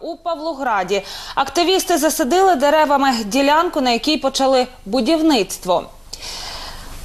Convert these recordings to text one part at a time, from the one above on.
У Павлограді активісти засадили деревами ділянку, на якій почали будівництво.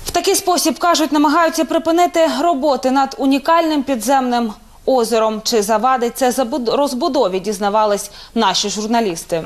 В такий спосіб, кажуть, намагаються припинити роботи над унікальним підземним озером. Чи завадить це розбудові, дізнавались наші журналісти.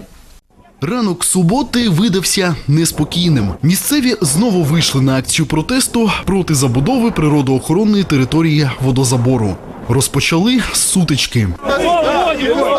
Ранок суботи видався неспокійним. Місцеві знову вийшли на акцію протесту проти забудови природоохоронної території водозабору. Розпочали з его!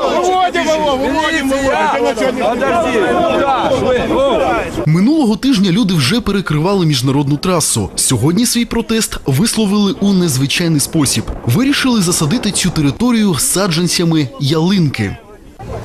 Минулого тижня люди вже перекривали міжнародну трасу. Сьогодні свій протест висловили у незвичайний спосіб. Вирішили засадити цю територію саджанцями ялинки.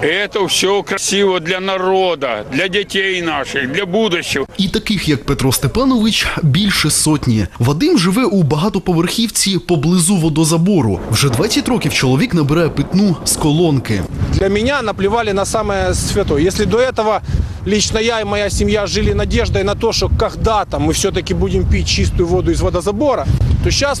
Это все красиво для народа, для дітей наших, для будущего. І таких, як Петро Степанович, більше сотні. Вадим живе у багатоповерхівці поблизу водозабору. Вже 20 років чоловік набирає питну з колонки. Для мене наплівали на саме святое. Якщо до этого лично я и моя семья жили надеждой на то, что когда-то мы все-таки будем пить чистую воду из водозабора, то сейчас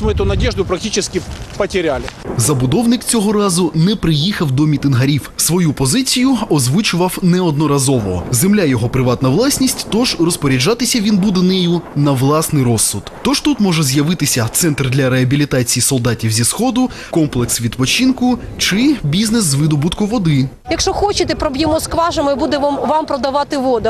мы эту надежду практически потеряли. Забудовник цього разу не приїхав до мітингарів. Свою позицію озвучував неодноразово. Земля його приватна власність, тож розпоряджатися він буде нею на власний розсуд. Тож тут може з'явитися центр для реабілітації солдатів зі сходу, комплекс відпочинку чи бізнес з видобутку води. Якщо хочете, проб'ємо скважину і будемо вам продавати воду.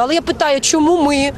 Але я питаю, чому ми, е,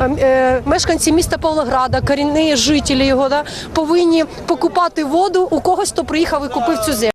е, мешканці міста Павлограда, корінні жителі його, да, повинні покупати воду у когось, хто приїхав і купив цю землю.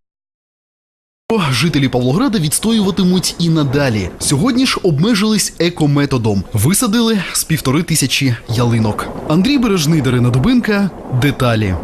Жителі Павлограда відстоюватимуть і надалі. Сьогодні ж обмежились екометодом. Висадили з півтори тисячі ялинок. Андрій Бережний, Дарина Дубинка. Деталі.